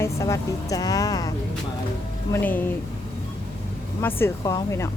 ายสวัสดีจ้ามื่อนี้มาสื่อของพี่น้อง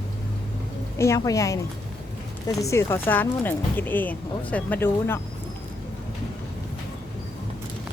ไอ้ยังพ่อใหญ่นี่จะสิสื่อข้าวสารมื้อหนึ่งกินเองโอ้เสร็จมาดูเนาะ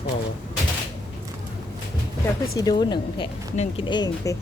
โอ้เดี๋ยวคือสิดูหนึ่งแท้หนึ่งกินเองติ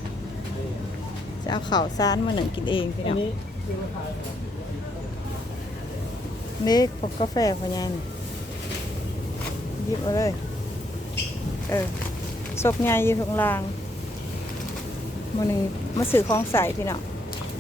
จะเอาข้าวสารมาหนึ่งกินเองพี่อัน้นองนี้นี่พบกาแฟพ่อใหญ่นี่หยิบเอาเลยเออ ศพใหญ่อยู่ตรงลางมื้อนี้มาสื่อของใส่พี่น้อง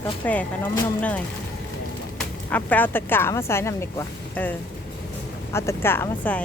กาแฟขนมนมเนยเอาไปเอาตะกร้ามาใส่น้ำดีกว่า เออ เอาตะกร้ามาใส่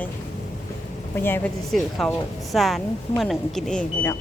พ่อใหญ่เพอดีสื่อเขาสารเมื่อหนึ่งกินเองพี่เนาะ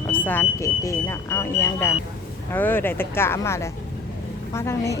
เขาสารเก๋ดีเนาะเอาอียงดังเออได้ตะกร้ามาเลยมาทางนี้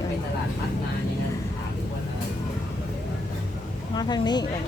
มาทางนี้เลย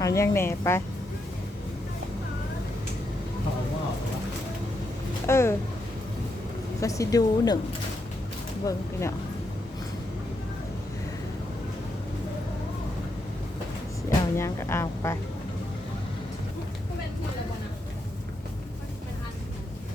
เอาอยังแหน่ไป เออ ก็สิดูหนึ่ง เบิ่งพี่เนาะสิเอาหยังก็เอาไป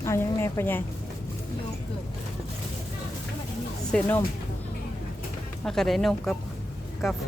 เอาหยังแม่พ่อใหญ่ซื้อนมแล้วก็ได้นมกับกาแฟ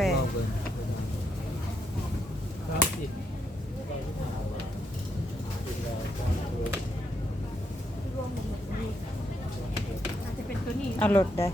อาจจะเป็นตัวนี้เอารถได้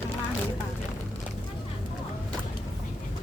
ข้างล่างนี้ป่ะ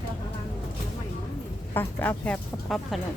เจ้าข้างล่างนี้ใหม่มากนี่ไปไปเอาแพรพับๆขนม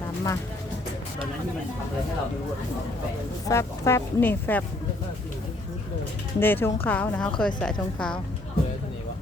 ตามมาตอนนั้นที่มันทำอะไรให้เราไม่รู้แปลกแฟบแฟบนี่แฟบเดทงขาวนะเขาเคยใส่ทงขาวเลยทีนี้วะ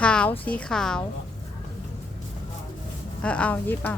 ขาวสีขาว เออเอายิบเอา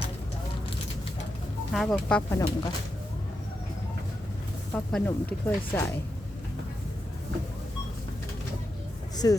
หาบอกปั๊บขนมก่อนปั๊บขนมที่เคยใส่สื่อ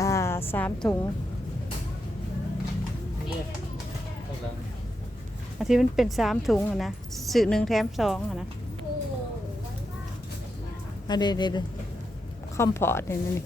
อ่าสามถุงอันที่มันเป็นสามถุงอะนะสื่อหนึ่งแถมสองอะนะอันเดเดเดคอมพอร์ตเนี่ยนี่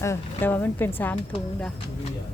เออแต่ว่ามันเป็นสามถุงดะ วิ่งใหญ่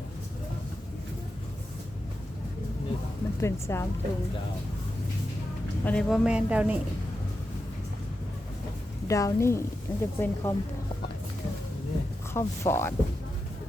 นี่ มัน เป็นสามถุงดาวอันนี้ว่าแมนดาวนี่ดาวนี่มันจะเป็นคอมนี่คอมฟอร์ต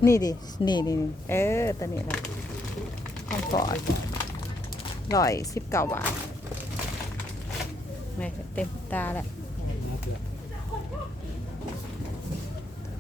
นี่ดินี่นี่นี่เออตัวนี้แหละคอมฟอร์ตร้อยสิบเก้าบาทไม่เต็มตาแล้วน่าเกลือ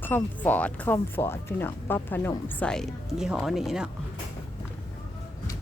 คอมฟอร์ตคอมฟอร์ตพี่น้องปั๊บพนมใส่ยี่ห้อนี้เนาะ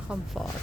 คอมฟอร์ต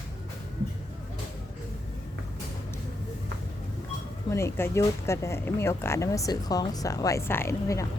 มันนี่ก็ยุดก็ได้มีโอกาสได้มาซื้อของสาวไหวใส่นะพี่น้อง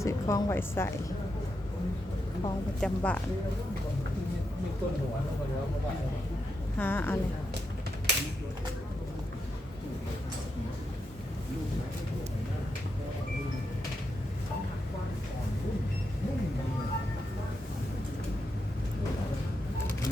ซื้อของไหวใส่ของประจำบ้านมีต้นหัวแล้วก็แล้วก็ว่าหาอันนี้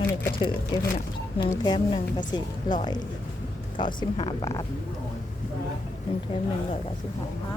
นนี้ก็ถือเดี๋ยวพี่น้องหนึ่งแถมหนึ่งก็สิร้อยเก้าสิบห้าบาทหนึ่งแถมหนึ่งร้อยเก้าสิบห้าฮะ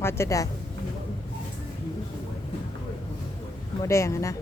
ว่าจะได้โมแดงอะนะ